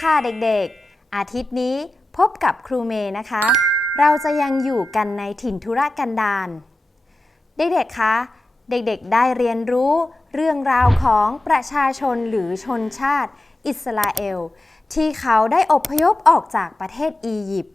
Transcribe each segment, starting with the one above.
ค่ะเด็กๆ อาทิตย์นี้พบกับครูเมย์นะคะ เราจะยังอยู่กันในถิ่นธุรกันดารเด็กๆ คะ เด็กๆ ได้เรียนรู้เรื่องราวของประชาชนหรือชนชาติอิสราเอล ที่เขาได้อพยพออกจากประเทศอียิปต์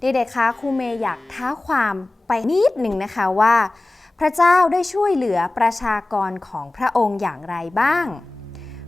เด็กๆ คะ ครูเมย์อยากท้าความไปนิดหนึ่งนะคะว่า พระเจ้าได้ช่วยเหลือประชากรของพระองค์อย่างไรบ้าง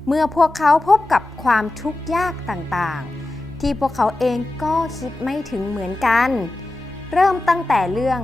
เมื่อพวกเขาพบกับความทุกข์ยากต่างๆ ที่พวกเขาเองก็คิดไม่ถึงเหมือนกัน เริ่มตั้งแต่เรื่อง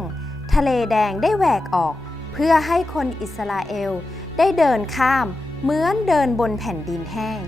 ทะเลแดงได้แหวกออก เพื่อให้คนอิสราเอล ได้เดินข้าม เหมือนเดินบนแผ่นดินแห้ง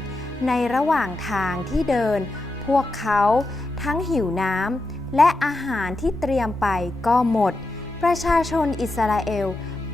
ในระหว่างทางที่เดิน พวกเขาทั้งหิวน้ำและอาหารที่เตรียมไปก็หมด ประชาชนอิสราเอล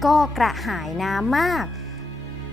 ก็กระหายน้ำมาก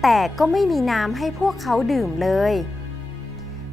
แต่ก็ไม่มีน้ำให้พวกเขาดื่มเลย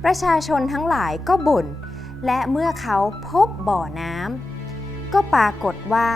ประชาชนทั้งหลายก็บ่น และเมื่อเขาพบบ่อน้ำก็ปรากฏว่า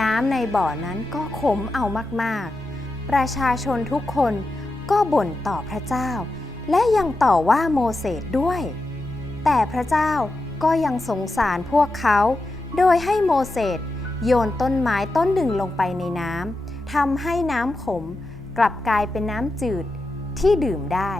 น้ำในบ่อนั้นก็ขมเอามากๆ ประชาชนทุกคนก็บ่นต่อพระเจ้า และยังต่อว่าโมเสสด้วย แต่พระเจ้าก็ยังสงสารพวกเขา โดยให้โมเสสโยนต้นไม้ต้นหนึ่งลงไปในน้ำทำให้น้ำขม กลับกลายเป็นน้ำจืดที่ดื่มได้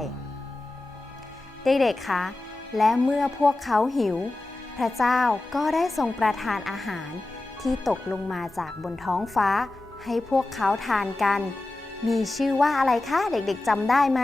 เด็กๆคะและเมื่อพวกเขาหิว พระเจ้าก็ได้ทรงประทานอาหารที่ตกลงมาจากบนท้องฟ้า ให้พวกเขาทานกัน มีชื่อว่าอะไรคะเด็กๆจำได้ไหม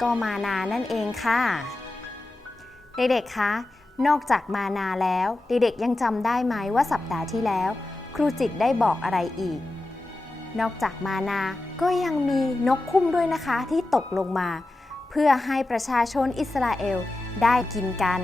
ก็มานานั่นเองค่ะ เด็กๆ คะ นอกจากมานาแล้ว เด็กๆ ยังจำได้ไหมว่าสัปดาห์ที่แล้ว ครูจิตได้บอกอะไรอีก นอกจากมานา ก็ยังมีนกคุ้มด้วยนะคะที่ตกลงมา เพื่อให้ประชาชนอิสราเอลได้กินกัน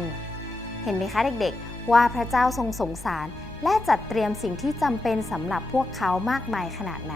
เห็นไหมคะเด็กๆ ว่าพระเจ้าทรงสงสาร และจัดเตรียมสิ่งที่จำเป็นสำหรับพวกเขามากมายขนาดไหน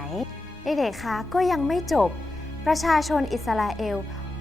เด็กๆคะก็ยังไม่จบ ประชาชนอิสราเอล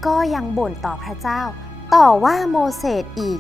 ก็ยังบ่นต่อพระเจ้า ต่อว่าโมเสสอีก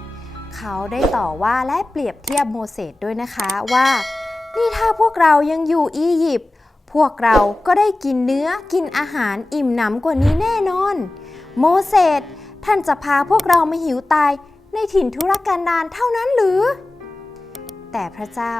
เขาได้ต่อว่าและเปรียบเทียบโมเสสด้วยนะคะว่า นี่ถ้าพวกเรายังอยู่อียิปต์ พวกเราก็ได้กินเนื้อกินอาหารอิ่มหนำกว่านี้แน่นอน โมเสสท่านจะพาพวกเรามาหิวตายในถิ่นทุรกันดารเท่านั้นหรือ แต่พระเจ้า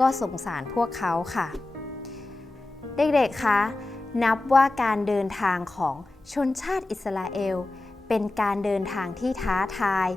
ก็สงสารพวกเขาค่ะ เด็กๆ คะ นับว่าการเดินทางของชนชาติอิสราเอล เป็นการเดินทางที่ท้าทาย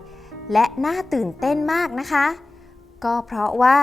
และน่าตื่นเต้นมากนะคะ ก็เพราะว่า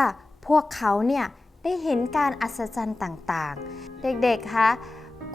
พวกเขาเนี่ย ได้เห็นการอัศจรรย์ต่างๆ เด็กๆ คะ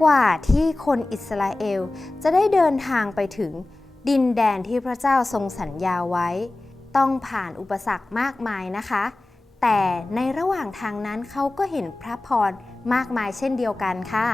กว่าที่คนอิสราเอลจะได้เดินทางไปถึงดินแดนที่พระเจ้าทรงสัญญาไว้ ต้องผ่านอุปสรรคมากมายนะคะ แต่ในระหว่างทางนั้นเขาก็เห็นพระพรมากมายเช่นเดียวกันค่ะ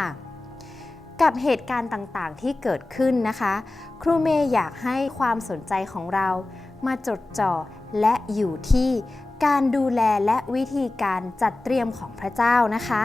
กับเหตุการณ์ต่างๆที่เกิดขึ้นนะคะ ครูเมย์อยากให้ความสนใจของเรามาจดจ่อและอยู่ที่ การดูแลและวิธีการจัดเตรียมของพระเจ้านะคะ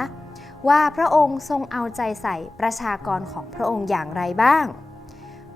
ว่าพระองค์ทรงเอาใจใส่ประชากรของพระองค์อย่างไรบ้าง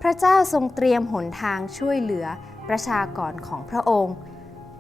พระเจ้าทรงเตรียมหนทางช่วยเหลือประชากรของพระองค์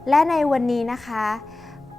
และในวันนี้นะคะ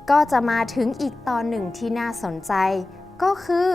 ก็จะมาถึงอีกตอนหนึ่งที่น่าสนใจ ก็คือ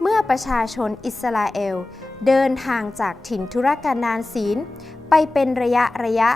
เมื่อประชาชนอิสราเอล เดินทางจากถิ่นทุรกันดารศีล ไปเป็นระยะระยะ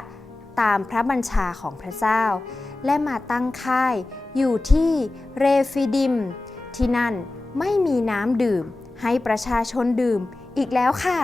ตามพระบัญชาของพระเจ้า และมาตั้งค่ายอยู่ที่เรฟิดิม ที่นั่นไม่มีน้ำดื่ม ให้ประชาชนดื่มอีกแล้วค่ะ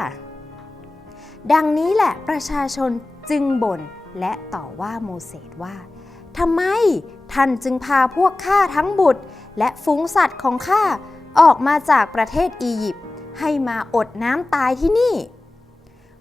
ดังนี้แหละประชาชนจึงบ่นและต่อว่าโมเสสว่าทำไมท่านจึงพาพวกข้าทั้งบุตร และฝูงสัตว์ของข้าออกมาจากประเทศอียิปต์ให้มาอดน้ำตายที่นี่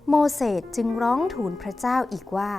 โมเสสจึงร้องทูลพระเจ้าอีกว่า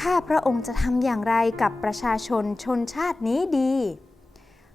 ข้าพระองค์จะทำอย่างไรกับประชาชนชนชาตินี้ดี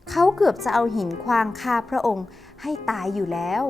เขาเกือบจะเอาหินควางข้าพระองค์ให้ตายอยู่แล้ว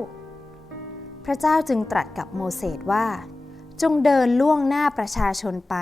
พระเจ้าจึงตรัสกับโมเสสว่า จงเดินล่วงหน้าประชาชนไป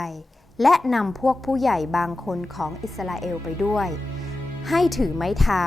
และนำพวกผู้ใหญ่บางคนของอิสราเอลไปด้วย ให้ถือไม้เท้า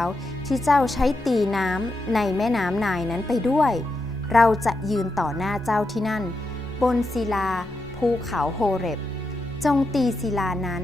ที่เจ้าใช้ตีน้ำในแม่น้ำนายนั้นไปด้วย เราจะยืนต่อหน้าเจ้าที่นั่น บนศิลาภูเขาโฮเรบ จงตีศิลานั้น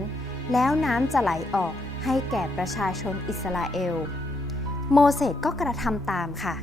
แล้วน้ำจะไหลออกให้แก่ประชาชนอิสราเอล โมเสสก็กระทำตามค่ะ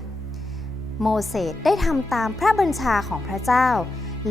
โมเสสได้ทำตามพระบัญชาของพระเจ้า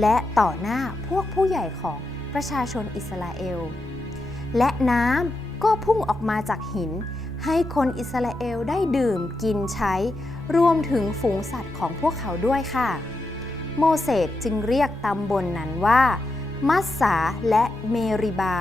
และต่อหน้าพวกผู้ใหญ่ของประชาชนอิสราเอล และน้ำก็พุ่งออกมาจากหิน ให้คนอิสราเอลได้ดื่มกินใช้ รวมถึงฝูงสัตว์ของพวกเขาด้วยค่ะ โมเสสจึงเรียกตำบลนนั้นว่า มัสสาและเมริบา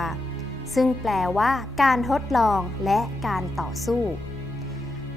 ซึ่งแปลว่าการทดลองและการต่อสู้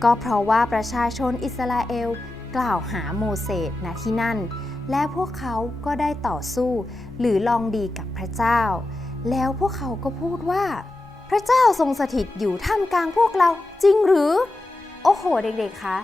ก็เพราะว่าประชาชนอิสราเอลกล่าวหาโมเสสณที่นั่น และพวกเขาก็ได้ต่อสู้ หรือลองดีกับพระเจ้า แล้วพวกเขาก็พูดว่า พระเจ้าทรงสถิตอยู่ท่ามกลางพวกเราจริงหรือ โอ้โหเด็กๆคะ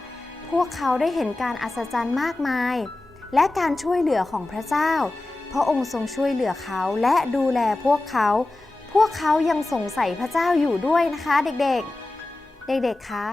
พวกเขาได้เห็นการอัศจรรย์มากมาย และการช่วยเหลือของพระเจ้า พระองค์ทรงช่วยเหลือเขาและดูแลพวกเขา พวกเขายังสงสัยพระเจ้าอยู่ด้วยนะคะเด็กๆ เด็กๆ คะ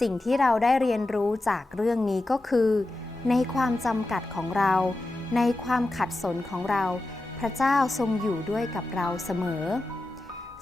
สิ่งที่เราได้เรียนรู้จากเรื่องนี้ก็คือ ในความจำกัดของเรา ในความขัดสนของเรา พระเจ้าทรงอยู่ด้วยกับเราเสมอ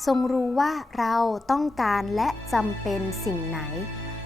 ทรงรู้ว่าเราต้องการและจำเป็นสิ่งไหน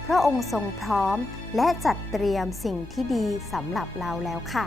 พระองค์ทรงพร้อมและจัดเตรียมสิ่งที่ดีสำหรับเราแล้วค่ะ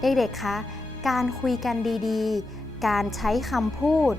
เด็กๆ คะ การคุยกันดีๆ การใช้คำพูด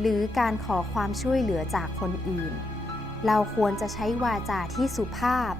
หรือการขอความช่วยเหลือจากคนอื่น เราควรจะใช้วาจาที่สุภาพ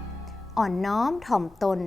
อ่อนน้อมถ่อมตน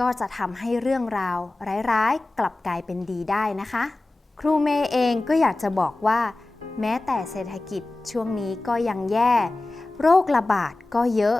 ก็จะทำให้เรื่องราวร้ายๆ กลับกลายเป็นดีได้นะคะ ครูเมย์เองก็อยากจะบอกว่า แม้แต่เศรษฐกิจช่วงนี้ก็ยังแย่ โรคระบาดก็เยอะ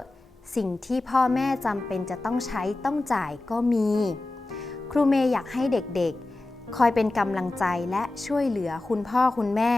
สิ่งที่พ่อแม่จำเป็นจะต้องใช้ต้องจ่ายก็มีครูเมย์อยากให้เด็กๆ คอยเป็นกำลังใจและช่วยเหลือคุณพ่อคุณแม่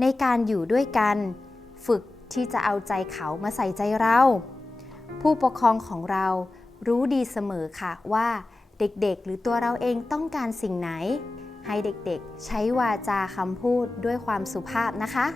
ในการอยู่ด้วยกัน ฝึกที่จะเอาใจเขามาใส่ใจเรา ผู้ปกครองของเรารู้ดีเสมอค่ะว่าเด็กๆ หรือตัวเราเองต้องการสิ่งไหน ให้เด็กๆ ใช้วาจาคำพูดด้วยความสุภาพนะคะ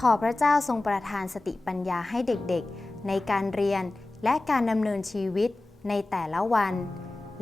ขอพระเจ้าทรงประทานสติปัญญาให้เด็กๆ ในการเรียนและการดำเนินชีวิตในแต่ละวัน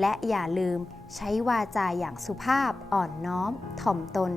และอย่าลืมใช้วาจาอย่างสุภาพอ่อนน้อม ถ่อมตน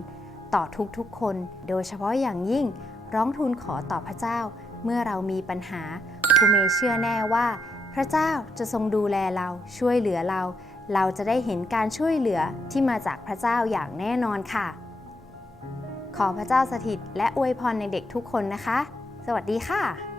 ต่อทุกๆคน โดยเฉพาะอย่างยิ่งร้องทูลขอต่อพระเจ้า เมื่อเรามีปัญหาครูเมเชื่อแน่ว่า พระเจ้าจะทรงดูแลเราช่วยเหลือเรา เราจะได้เห็นการช่วยเหลือที่มาจากพระเจ้าอย่างแน่นอนค่ะ ขอพระเจ้าสถิตและอวยพรในเด็กทุกคนนะคะ สวัสดีค่ะ